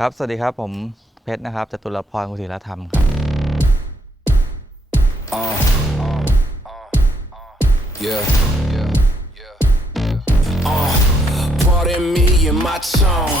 ครับ สวัสดีครับ ผมเพชรนะครับจตุรพรกุศิลธรรมครับ Yeah. Yeah. Yeah. Uh, pardon me and my tone.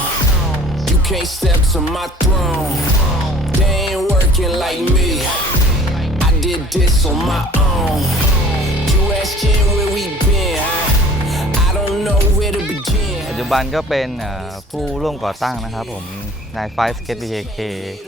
You can't step to my throne. They ain't working like me. I did this on my own. You asking where we ปัจจุบันก็เป็นผู้ร่วมก่อตั้งนะครับผมนายไฟสเก็ตบีเค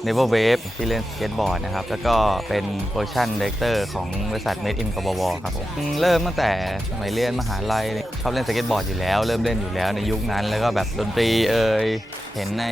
Never Wave ที่เล่นสเก็ตบอร์ดนะครับ แล้วก็เป็นโปรดักชั่นเดีเ r อร์ของบริษัท Made in กบวครับผมเริ่มตั้งแต่สมัยเรียนมหาลัยชอบเล่นสเก็ตบอร์ดอยู่แล้ว เริ่มเล่นอยู่แล้วในยุคนั้น แล้วก็แบบดนตรีเอ่ยเห็นใน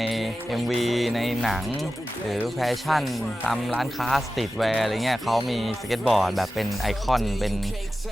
MV ในหนัง หรือแฟชั่นตามร้านค้าสตรีทแวร์อะไรเงี้ยเขามีสเก็ตบอร์ดแบบเป็นไอคอนเป็น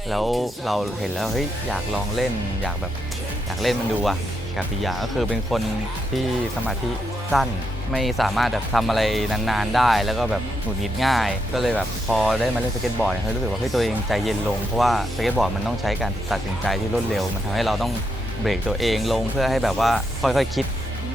แล้วเราเห็นแล้วเฮ้ยอยากลองเล่นอยากแบบ อยากเล่นมันดูอะกับอีกอย่างก็คือเป็นคนที่สมาธิสั้นไม่สามารถแบบทำอะไรนานๆได้ แล้วก็แบบหงุดหงิดง่าย ก็เลยแบบพอได้มาเล่นสเก็ตบอร์ดเนี่ยเฮ้ยรู้สึกว่าเฮ้ยตัวเองใจเย็นลง เพราะว่าสเก็ตบอร์ดมันต้องใช้การตัดสินใจที่รวดเร็ว มันทำให้เราต้องเบรกตัวเองลงเพื่อให้แบบว่าค่อยๆคิด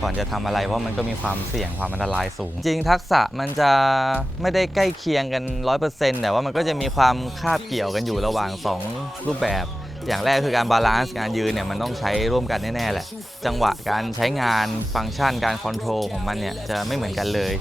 ก่อนจะทำอะไรเพราะมันก็มีความเสี่ยงความอันตรายสูง จริงทักษะมันจะไม่ได้ใกล้เคียงกัน 100%แต่ว่ามันก็จะมีความคาบเกี่ยวกันอยู่ระหว่าง 2 รูปแบบ อย่างแรกคือการบาลานซ์การยืนเนี่ยมันต้องใช้ร่วมกันแน่ ๆ แหละ จังหวะการใช้งานฟังก์ชันการคอนโทรลของมันเนี่ยจะไม่เหมือนกันเลย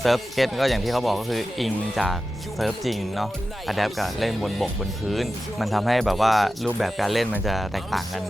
เซิร์ฟสเก็ตก็อย่างที่เขาบอกก็คืออิงจากเซิร์ฟจริงเนาะอัดแอปกับเล่นบนบกบนพื้น มันทำให้แบบว่ารูปแบบการเล่นมันจะแตกต่างกัน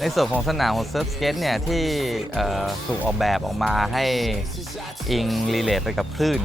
ในส่วนของสนามของเซิร์ฟสเก็ตเนี่ย ที่ถูกออกแบบออกมาให้อิงรีเลทไปกับคลื่น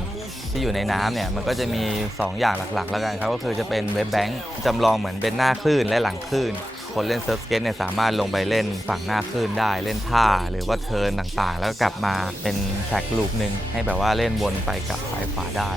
ที่อยู่ในน้ำเนี่ย มันก็จะมี 2 อย่างหลักๆ แล้วกันครับ ก็คือจะเป็นเว็บแบงค์จำลองเหมือนเป็นหน้าคลื่นและหลังคลื่น คนเล่นเซิร์ฟสเก็ตเนี่ย สามารถลงไปเล่นฝั่งหน้าคลื่นได้เล่นท่า หรือว่าเทิร์นต่างๆ แล้วก็กลับมาเป็นแทร็กลูปหนึ่งให้แบบว่าเล่นวนไปกลับซ้ายขวาได้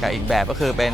กับอีกแบบก็คือเป็น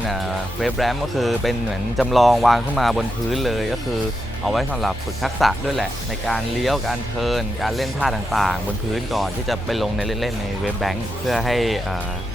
เว็บแรมก็คือเป็นเหมือนจำลองวางขึ้นมาบนพื้นเลยก็คือ เอาไว้สำหรับฝึกทักษะด้วยแหละ ในการเลี้ยวการเทินการเล่นท่าต่างๆ บนพื้นก่อนที่จะไปลงในเล่นๆในเว็บแบงค์เพื่อให้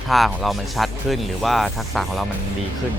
ท่าของเรามันชัดขึ้น หรือว่าทักษะของเรามันดีขึ้น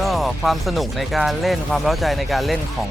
ก็ความสนุกในการเล่นความเร้าใจในการเล่นของ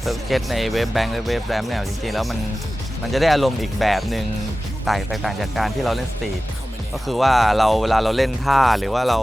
เซิร์ฟเก็ตในเว็บแบงค์และเว็บแรมเนี่ยจริงๆแล้วมันมันจะได้อารมณ์อีกแบบหนึ่งแตกแตกต่างจากการที่เราเล่นสตรีท ก็คือว่าเราเวลาเราเล่นท่าหรือว่าเรา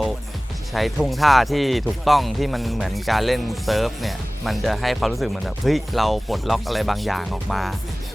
ใช้ทุ่งท่าที่ถูกต้องที่มันเหมือนการเล่นเซิร์ฟเนี่ยมันจะให้ความรู้สึกเหมือนแบบเฮ้ยเราปลดล็อกอะไรบางอย่างออกมา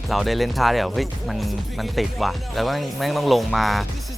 เราได้เล่นท่าที่แบบเฮ้ยมันมันติดว่ะ แล้วก็แม่งต้องลงมา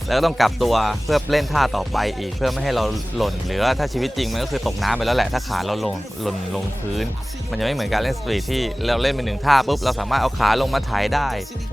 แล้วก็ต้องกลับตัวเพื่อเล่นท่าต่อไปอีก เพื่อไม่ให้เราหล่น หรือว่าถ้าชีวิตจริงมันก็คือตกน้ำไปแล้วแหละถ้าขาเราลงหล่นลงพื้น มันจะไม่เหมือนการเล่นสตรีทที่เราเล่นไปหนึ่งท่าปุ๊บเราสามารถเอาขาลงมาถ่ายได้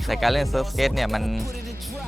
แต่การเล่นเซิร์ฟสเก็ตเนี่ยมัน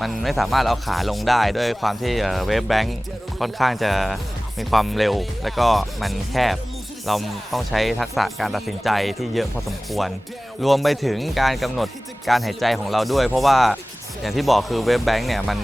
มันไม่สามารถเอาขาลงได้ด้วยความที่เวฟแบงค์ค่อนข้างจะมีความเร็ว แล้วก็มันแคบ เราต้องใช้ทักษะการตัดสินใจที่เยอะพอสมควร รวมไปถึงการกำหนดการหายใจของเราด้วย เพราะว่าอย่างที่บอกคือเว็บแบงค์เนี่ยมัน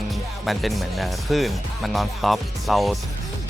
มันเป็นเหมือนคลื่นมันนอนสต็อปเรา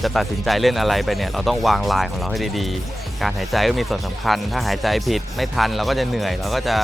จะตัดสินใจเล่นอะไรไปเนี่ยเราต้องวางลายของเราให้ดีๆ การหายใจก็มีส่วนสำคัญ ถ้าหายใจผิดไม่ทันเราก็จะเหนื่อย เราก็จะ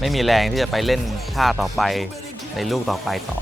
ไม่มีแรงที่จะไปเล่นท่าต่อไป ในลูกต่อไปต่อ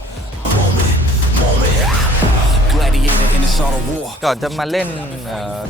gladiator in this art of war. ก่อนจะมาเล่น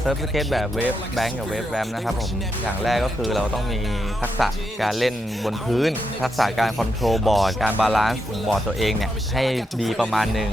เซิร์ฟสเก็ตแบบเวฟแบงก์กับเวฟแรมนะครับผมอย่างแรกก็คือเราต้องมีทักษะการเล่นบนพื้น ทักษะการคอนโทรลบอร์ด การบาลานซ์ของบอร์ดตัวเองเนี่ยให้ดีประมาณหนึ่ง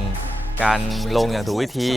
การลงอย่างถูกวิธี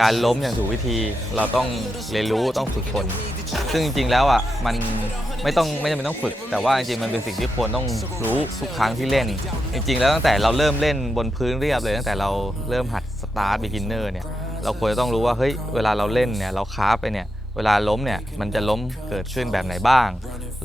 การล้มอย่างถูกวิธี เราต้องเรียนรู้ต้องฝึกฝนซึ่งจริงๆแล้วอะมันไม่ต้องไม่จำเป็นต้องฝึก แต่ว่าจริงๆมันเป็นสิ่งที่ควรต้องรู้ทุกครั้งที่เล่น จริง ๆ แล้วตั้งแต่เราเริ่มเล่นบนพื้นเรียบเลยตั้งแต่เราเริ่มหัดสตาร์ทบิ๊กินเนอร์เนี่ยเราควรจะต้องรู้ว่าเฮ้ยเวลาเราเล่นเนี่ยเราคาร์ฟไปเนี่ยเวลาล้มเนี่ยมันจะล้มเกิดขึ้นแบบไหนบ้าง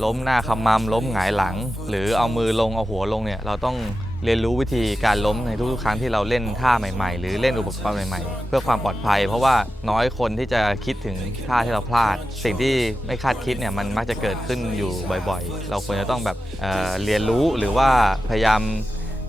ล้มหน้าขมำล้มหงายหลัง หรือเอามือลงเอาหัวลงเนี่ยเราต้อง เรียนรู้วิธีการล้มในทุกๆ ครั้งที่เราเล่นท่าใหม่ ๆ หรือเล่นอุปกรณ์ใหม่ๆ เพื่อความปลอดภัย เพราะว่าน้อยคนที่จะคิดถึงท่าที่เราพลาด สิ่งที่ไม่คาดคิดเนี่ยมันมักจะเกิดขึ้นอยู่บ่อยๆ เราควรจะต้องแบบเเรียนรู้หรือว่าพยายาม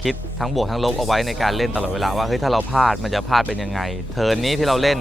คิดทั้งบวกทั้งลบเอาไว้ในการเล่นตลอดเวลาว่าเฮ้ยถ้าเราพลาดมันจะพลาดเป็นยังไง เทิร์นนี้ที่เราเล่น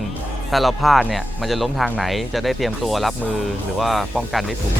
ถ้าเราพลาดเนี่ยมันจะล้มทางไหนจะได้เตรียมตัวรับมือหรือว่าป้องกันได้ถูก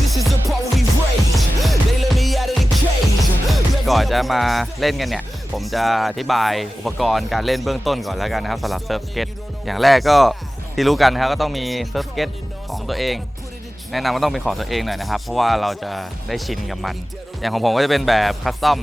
ก่อนจะมาเล่นกันเนี่ย ผมจะอธิบายอุปกรณ์การเล่นเบื้องต้นก่อนแล้วกันนะครับสำหรับเซิร์ฟสเก็ตอย่างแรกก็ที่รู้กันนะครับก็ต้องมีเซิร์ฟสเก็ตของตัวเอง แนะนำว่าต้องเป็นของตัวเองหน่อยนะครับ เพราะว่าเราจะได้ชินกับมัน อย่างของผมก็จะเป็นแบบคัสตอม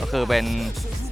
ก็คือเป็น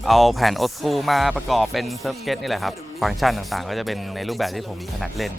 เอาแผ่นโอสูมาประกอบเป็นเซิร์ฟสเก็ตนี่แหละครับ ฟังก์ชันต่างๆ ก็จะเป็นในรูปแบบที่ผมถนัดเล่น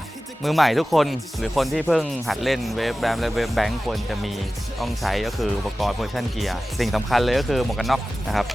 มือใหม่ทุกคนหรือคนที่เพิ่งหัดเล่นเวฟแบมและเวฟแบงค์ควรจะมีต้องใช้ก็คืออุปกรณ์โพชั่นเกียร์สิ่งสำคัญเลยก็คือหมวกกันน็อกนะครับ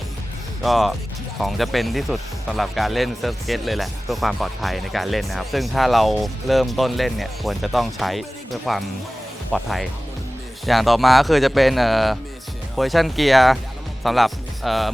ก็ของจะเป็นที่สุดสำหรับการเล่นเซิร์ฟสเก็ตเลยแหละเพื่อความปลอดภัยในการเล่นนะครับ ซึ่งถ้าเราเริ่มต้นเล่นเนี่ยควรจะต้องใช้เพื่อความปลอดภัย อย่างต่อมาก็คือจะเป็นเอ่อ position gear สำหรับ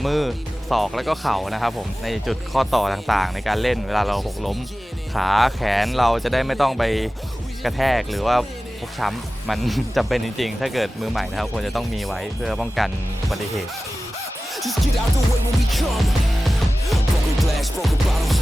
มือ ศอกแล้วก็เข่านะครับผมในจุดข้อต่อต่างๆ ในการเล่นเวลาเราหกล้ม ขาแขนเราจะได้ไม่ต้องไปกระแทกหรือว่าพกช้ำมันจำเป็นจริง ๆ ถ้าเกิดมือใหม่นะครับควรจะต้องมีไว้เพื่อป้องกันอุบัติเหตุ Just get out the way when we come. Broken glass, broken bottles.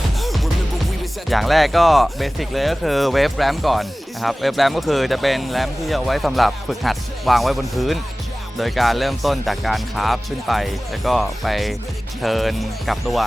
Remember we was at อย่างแรกก็เบสิกเลยก็คือเวฟแรมก่อนนะครับ เวฟแรมก็คือจะเป็นแรมที่เอาไว้สำหรับฝึกหัดวางไว้บนพื้น โดยการเริ่มต้นจากการคราฟขึ้นไป แล้วก็ไปเทิร์นกลับตัว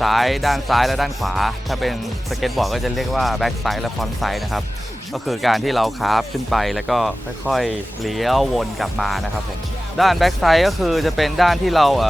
ซ้ายด้านซ้ายและด้านขวา ถ้าเป็นสเก็ตบอร์ดก็จะเรียกว่าแบ็กไซด์และฟอนไซด์นะครับก็คือการที่เราคราฟขึ้นไปแล้วก็ค่อยๆเลี้ยววนกลับมานะครับผมด้านแบ็กไซด์ก็คือจะเป็นด้านที่เราเ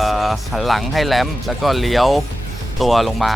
หันหลังให้แรมแล้วก็เลี้ยวตัวลงมา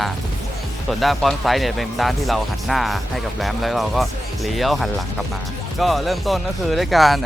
ส่วนด้านฟอนไซด์เนี่ยเป็นด้านที่เราหันหน้าให้กับแรมแล้วเราก็เลี้ยวหันหลังกลับมา ก็เริ่มต้นก็คือด้วยการ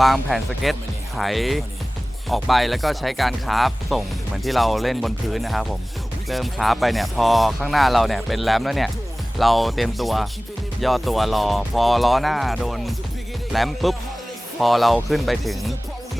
วางแผ่นสเก็ต ไถออกไปแล้วก็ใช้การคราฟส่งเหมือนที่เราเล่นบนพื้นนะครับผมเริ่มคราฟไปเนี่ยพอข้างหน้าเราเนี่ยเป็นแรมแล้วเนี่ยเราเตรียมตัวย่อตัวรอ พอล้อหน้าโดนแรมปุ๊บพอเราขึ้นไปถึง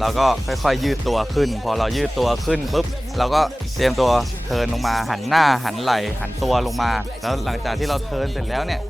เราก็ค่อยๆ ยืดตัวขึ้น พอเรายืดตัวขึ้นปุ๊บเราก็เตรียมตัวเทินลงมาหันหน้าหันไหลหันตัวลงมา แล้วหลังจากที่เราเทินเสร็จแล้วเนี่ย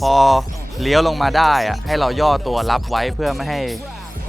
พอเลี้ยวลงมาได้อะให้เราย่อตัวรับไว้เพื่อไม่ให้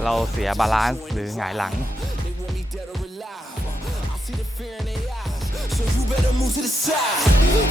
เราเสียบาลานซ์หรือหงายหลัง So you better move to the side.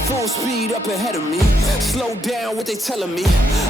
Full speed up ahead of me. Slow down what they telling me.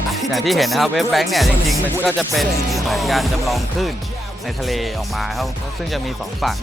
I hit อย่าง the ที่เห็นนะครับ gas เว on ฟ the แบงค์เนี่ยจ brakes, ริงๆ มัน tryna see ก็ what จะ they เป็น telling me. เหมือนการจำลองคลื่นในทะเลออกมาครับซึ่งจะมี 2 ฝั่ง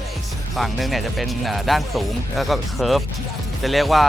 ฝั่งหนึ่งเนี่ยจะเป็นเอ่อด้านสูงแล้วก็เคิร์ฟจะเรียกว่า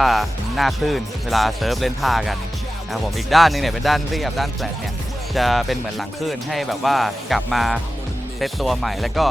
หน้าคลื่นเวลาเซิร์ฟเล่นท่ากันนะครับผมอีกด้านหนึงเนี่ยเป็นด้านเรียบด้านแฟลตเนี่ย จะเป็นเหมือนหลังคลื่นให้แบบว่ากลับมาเซตตัวใหม่ แล้วก็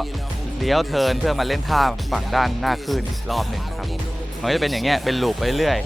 เลี้ยวเทินเพื่อมาเล่นท่าฝั่งด้านหน้าคลื่นอีกรอบหนึ่งนะครับผมมันจะเป็นอย่างเงี้ยเป็นลูปไปเรื่อย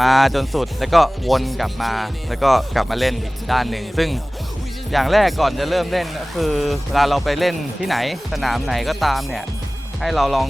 มาจนสุดแล้วก็วนกลับมาแล้วก็กลับมาเล่นอีกด้านหนึ่งซึ่งอย่างแรกก่อนจะเริ่มเล่นก็คือเวลาเราไปเล่นที่ไหนสนามไหนก็ตามเนี่ยให้เราลอง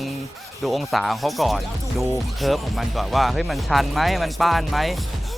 ดูองศาของเขาก่อน ดูเคิร์ฟของมันก่อนว่าเฮ้ยมันชันไหมมันป้านไหม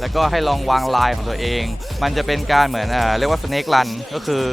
แล้วก็ให้ลองวางลายของตัวเอง มันจะเป็นการเหมือนเอ่อเรียกว่าสเน k รันก็คือ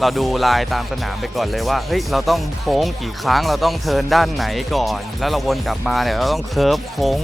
เราดูลายตามสนามไปก่อนเลยว่าเฮ้ยเราต้องโค้งกี่ครั้งเราต้องเทินด้านไหนก่อน แล้วเราวนกลับมาเนี่ยเราต้องเคิร์ฟโค้ง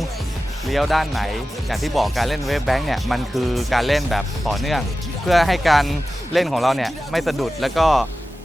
เลี้ยวด้านไหน อย่างที่บอกการเล่นเวฟแบงค์เนี่ยมันคือการเล่นแบบต่อเนื่อง เพื่อให้การเล่นของเราเนี่ยไม่สะดุดแล้วก็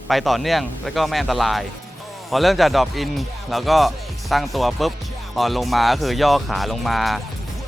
ไปต่อเนื่องแล้วก็ไม่อันตราย พอเริ่มจากดรอปอินเราก็ตั้งตัวปุ๊บตอนลงมาก็คือย่อขาลงมา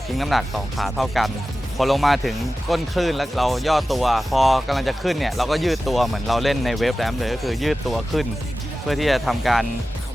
ทิ้งน้ำหนักสองขาเท่ากัน พอลงมาถึงก้นคลื่นแล้วเราย่อตัว พอกำลังจะขึ้นเนี่ยเราก็ยืดตัวเหมือนเราเล่นในเวฟแรมเลยก็คือยืดตัวขึ้น เพื่อที่จะทำการ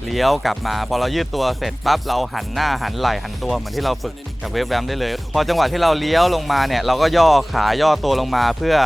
เลี้ยวกลับมา พอเรายืดตัวเสร็จปั๊บเราหันหน้าหันไหล่หันตัวเหมือนที่เราฝึกกับเวฟแรมได้เลย พอจังหวะที่เราเลี้ยวลงมาเนี่ยเราก็ย่อขาย่อตัวลงมาเพื่อ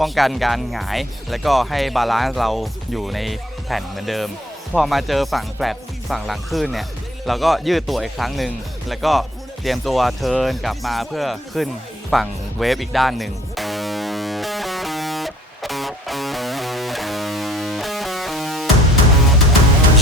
ป้องกันการหงาย แล้วก็ให้บาลานซ์เราอยู่ในแผ่นเหมือนเดิม พอมาเจอฝั่งแฟลตฝั่งหลังคลื่นเนี่ยเราก็ยืดตัวอีกครั้งหนึ่งแล้วก็เตรียมตัวเทินกลับมาเพื่อขึ้น ฝั่งเวฟอีกด้านหนึ่ง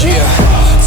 Yeah,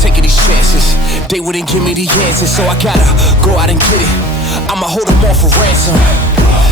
taking these chances. They wouldn't give me the answers, so I gotta go out and get it. I'ma hold them all for ransom.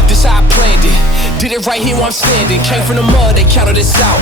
This how I planned it. Did it right here where I'm standing. Came from the mud, they counted us out.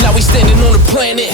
Now we standing on the planet.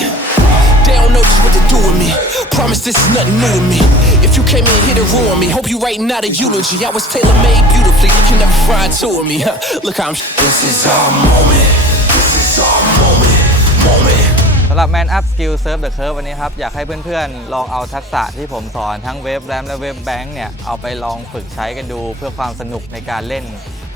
They don't know just what to do with me. Promise this is nothing new to me. If you came in here to ruin me, hope you writing out a eulogy. I was tailor made beautifully. You can never find two of me. Look how I'm. This is our moment. This is our moment. Moment. สำหรับ Man Up Skill Serve the Curve วันนี้ครับ อยากให้เพื่อนๆ ลองเอาทักษะที่ผมสอนทั้งเว็บแรมและเว็บแบงค์เนี่ย เอาไปลองฝึกใช้กันดูเพื่อความสนุกในการเล่น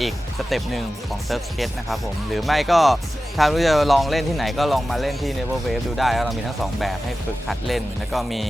อีกสเต็ปหนึ่งของเซิร์ฟสเก็ตนะครับผม หรือไม่ก็ถ้ารู้จะลองเล่นที่ไหนก็ลองมาเล่นที่ Never Wave ดูได้ครับเรามีทั้ง 2 แบบให้ฝึกหัดเล่น แล้วก็มี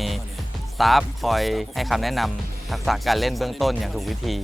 สตาฟคอยให้คำแนะนำทักษะการเล่นเบื้องต้นอย่างถูกวิธี